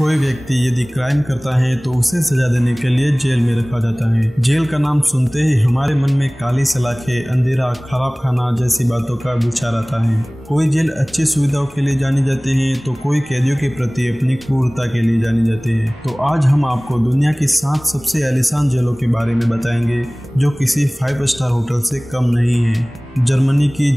कोई व्यक्ति यदि क्राइम करता है तो उसे सजा देने के लिए जेल में रखा जाता है। जेल का नाम सुनते ही हमारे मन में काली सलाखें, अंधेरा, खराब खाना जैसी बातों का विचार आता है। कोई जेल अच्छी सुविधाओं के लिए जानी जाती है तो कोई कैदियों के प्रति अपनी क्रूरता के लिए जानी जाती है। तो आज हम आपको दुनिया की सात सबसे आलिशान जेलों के बारे में बताएँगे, जो किसी फाइव स्टार होटल से कम नहीं है। जर्मनी की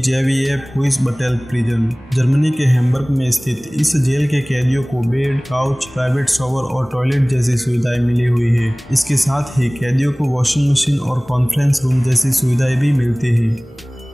जेवी जेवीएफ हुइस बटेल प्रिजन। जर्मनी के हेम्बर्ग में स्थित इस जेल के कैदियों को बेड, काउच, प्राइवेट शॉवर और टॉयलेट जैसी सुविधाएँ मिली हुई है। इसके साथ ही कैदियों को वॉशिंग मशीन और कॉन्फ्रेंस रूम जैसी सुविधाएँ भी मिलती हैं।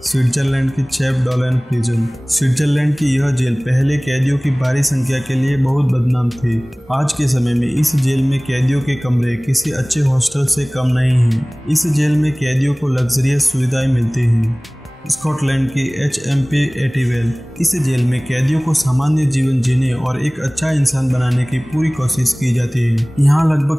स्विट्जरलैंड की चैप डॉलन प्रिजन। स्विट्जरलैंड की यह जेल पहले कैदियों की भारी संख्या के लिए बहुत बदनाम थी। आज के समय में इस जेल में कैदियों के कमरे किसी अच्छे हॉस्टल से कम नहीं हैं। इस जेल में कैदियों को लग्जरियस सुविधाएँ मिलती हैं। स्कॉटलैंड की एच एम पी एटीवेल इस जेल में कैदियों को सामान्य जीवन जीने और एक अच्छा इंसान बनाने की पूरी कोशिश की जाती है। यहाँ लगभग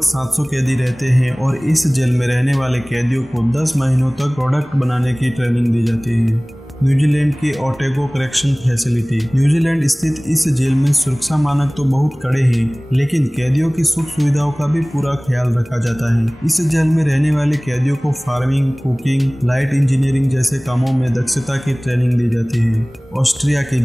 700 कैदी रहते हैं और इस जेल में रहने वाले कैदियों को 10 महीनों तक प्रोडक्ट बनाने की ट्रेनिंग दी जाती है। न्यूजीलैंड की ओटेगो करेक्शन फैसिलिटी। न्यूजीलैंड स्थित इस जेल में सुरक्षा मानक तो बहुत कड़े हैं, लेकिन कैदियों की सुख सुविधाओं का भी पूरा ख्याल रखा जाता है। इस जेल में रहने वाले कैदियों को फ़ार्मिंग, कुकिंग, लाइट इंजीनियरिंग जैसे कामों में दक्षता की ट्रेनिंग दी जाती है। ऑस्ट्रिया के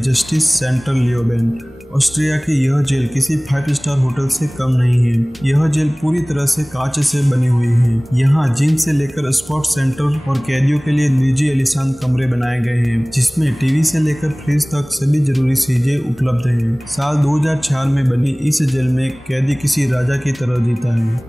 जस्टिस सेंटर लियोबेंट ऑस्ट्रिया की यह जेल किसी फाइव स्टार होटल से कम नहीं है। यह जेल पूरी तरह से कांच से बनी हुई है। यहाँ जिम से लेकर स्पोर्ट्स सेंटर और कैदियों के लिए निजी अलिशान कमरे बनाए गए हैं, जिसमें टीवी से लेकर फ्रिज तक सभी ज़रूरी चीज़ें उपलब्ध हैं। साल 2004 में बनी इस जेल में कैदी किसी राजा की तरह जीता है।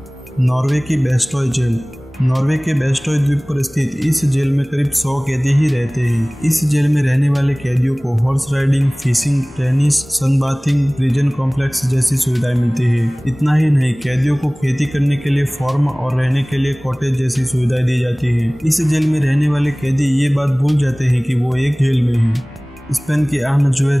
नॉर्वे की बेस्टॉय जेल नॉर्वे के बेस्टॉय द्वीप पर स्थित इस जेल में करीब 100 कैदी ही रहते हैं। इस जेल में रहने वाले कैदियों को horse riding, fishing, tennis sunbathing prison complex जैसी सुविधाएँ मिलती है। इतना ही नहीं, कैदियों को खेती करने के लिए फॉर्म और रहने के लिए कॉटेज जैसी सुविधाएँ दी जाती है। इस जेल में रहने वाले कैदी ये बात भूल जाते हैं कि वो एक जेल में है। स्पेन की आर्नजुएर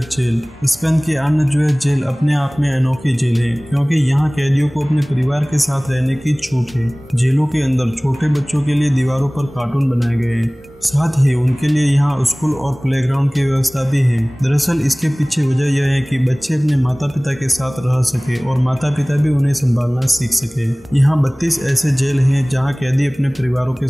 जेल स्पेन की आर्नजुएर जेल अपने आप में अनोखी जेल है, क्योंकि यहाँ कैदियों को अपने परिवार के साथ रहने की छूट है। जेलों के अंदर छोटे बच्चों के लिए दीवारों पर कार्टून बनाए गए हैं। साथ ही, उनके लिए यहाँ स्कूल और प्लेग्राउंड की व्यवस्था भी है। दरअसल इसके पीछे वजह यह है कि बच्चे अपने माता पिता के साथ रह सके और माता पिता भी उन्हें संभालना सीख सके। यहाँ बत्तीस ऐसे जेल हैं जहाँ कैदी अपने परिवारों के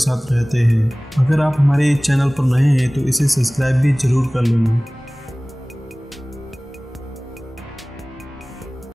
साथ रहते हैं। अगर आप हमारे इस चैनल पर नए हैं तो इसे सब्सक्राइब भी ज़रूर कर लेना।